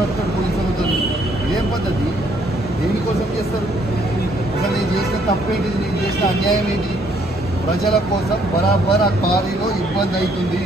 బతుకుతాడు పోలీసులతో ఏం పద్ధతి? దేనికోసం చేస్తారు? అసలు నేను చేసిన తప్పేంటిది నేను చేసిన అన్యాయం ఏంటి? ప్రజల కోసం బరాబర్ ఆ కారీలో ఇబ్బంది అవుతుంది.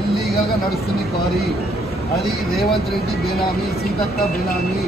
ఇల్లీగల్గా నడుస్తుంది కారీ అది రేవంత్ రెడ్డి బేనామీ సీతక్క బేనామీ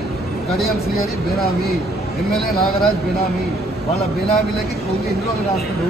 కడియం శ్రీహరి బేనామీ ఎమ్మెల్యే నాగరాజ్ బేనామీ. వాళ్ళ బేనామీలకి కొన్ని ఎన్ని రోజులు రాస్తాడు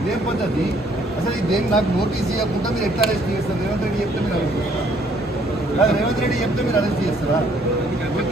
ఇదేం పద్ధతి? అసలు ఈ దేని నాకు నోటీస్ ఇవ్వకుండా మీరు ఎట్లా అరెస్ట్ చేస్తారు? రేవంత్ రెడ్డి చెప్తే మీరు అరెస్ట్ రేవంత్ రెడ్డి చెప్తే మీరు అరెస్ట్ చేస్తారా?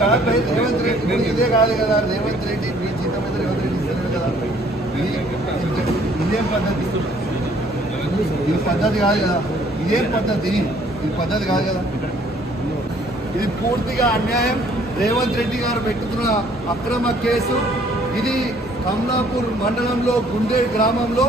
కాదు రేవంత్ రెడ్డి మీరు ఇదే కాదు కదా రేవంత్ రెడ్డి మీ జీతం మీద రేవంత్ రెడ్డి ఇస్తారు కదా. ఇదేం పద్ధతి? ఇది పద్ధతి కాదు కదా. ఇదేం పద్ధతి? ఇది పద్ధతి కాదు కదా. ఇది పూర్తిగా అన్యాయం. రేవంత్ రెడ్డి గారు పెట్టుకున్న అక్రమ కేసు. ఇది కమ్నాపూర్ మండలంలో గుండే గ్రామంలో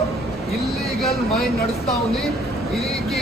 ఇల్లీగల్ మైన్ నడుస్తూ ఉంది. దీనికి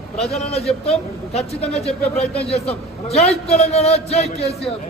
ప్రజలన్నా చెప్తాం ఖచ్చితంగా చెప్పే ప్రయత్నం చేస్తాం. జై తెలంగాణ జై కేసీఆర్.